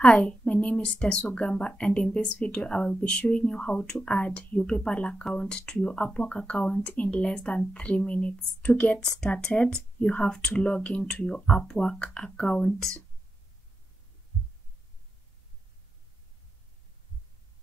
Hi, my name is Tess Ogamba and in this video I will be showing you how to add your PayPal account to your Upwork account in less than 3 minutes. To get started, you have to log into your Upwork account.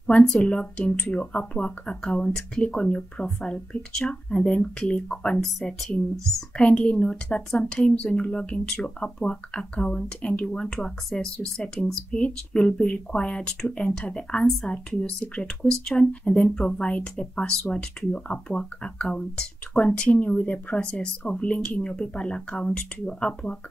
Once you're logged into your Upwork account, click on your profile picture and then click on settings. Kindly note that sometimes when you log into your Upwork account and you want to access your settings page, you'll be required to enter the answer to your secret question and then provide the password to your Upwork account. To continue with the process of linking your PayPal account to your Upwork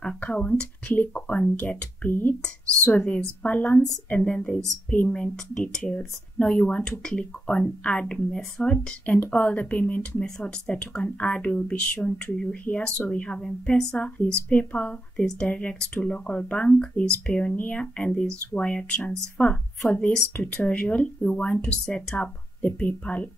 account, click on get paid. So there's balance and then there's payment details. Now you want to click on add method and all the payment methods that you can add will be shown to you here. So we have M-Pesa, there's PayPal, there's direct to local bank, there's Payoneer and there's wire transfer. For this tutorial, we want to set up the PayPal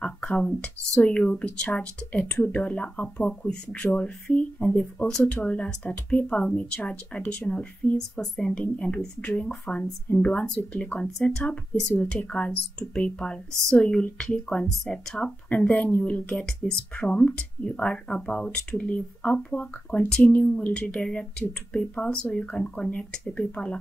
account. So you will be charged a $2 Upwork withdrawal fee and they've also told us that PayPal may charge additional fees for sending and withdrawing funds and once we click on setup this will take us to PayPal. So you'll click on setup and then you will get this prompt you are about to leave Upwork. Continuing will redirect you to PayPal so you can connect the PayPal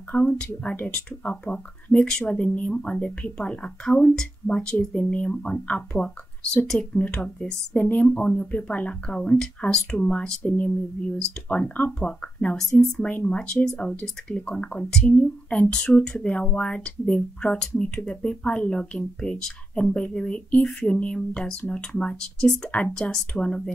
account you added to Upwork. Make sure the name on the PayPal account matches the name on Upwork. So take note of this. The name on your PayPal account has to match the name you've used on Upwork. Now, since mine matches, I'll just click on continue. And true to their word, they've brought me to the PayPal login page. And by the way, if your name does not match, just adjust one of the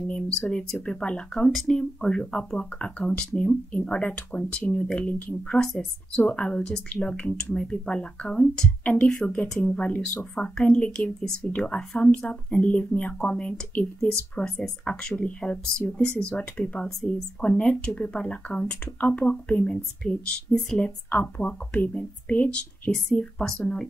names, whether it's your PayPal account name or your Upwork account name in order to continue the linking process. So I will just log into my PayPal account. And if you're getting value so far, kindly give this video a thumbs up and and leave me a comment if this process actually helps you. This is what PayPal says. Connect your PayPal account to Upwork Payments page. This lets Upwork Payments page receive personal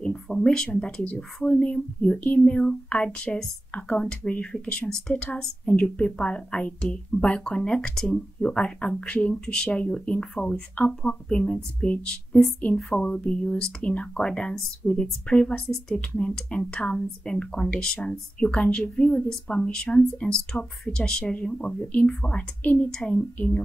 information that is your full name, your email, address, account verification status, and your PayPal ID. By connecting, you are agreeing to share your info with Upwork Payments page. This info will be used in accordance with its privacy statement and terms and conditions. You can can review these permissions and stop future sharing of your info at any time in your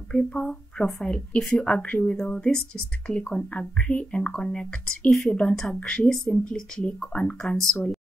PayPal profile. If you agree with all this, just click on agree and connect. If you don't agree, simply click on cancel.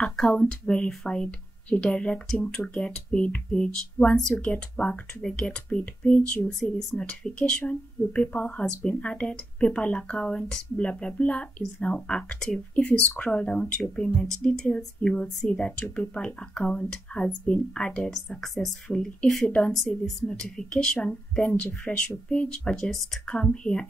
Account verified redirecting to get paid page. Once you get back to the get paid page, you'll see this notification. Your PayPal has been added. PayPal account blah blah blah is now active. If you scroll down to your payment details, you will see that your PayPal account has been added successfully. If you don't see this notification, then refresh your page or just come here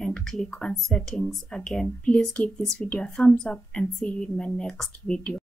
and click on settings again. Please give this video a thumbs up and see you in my next video.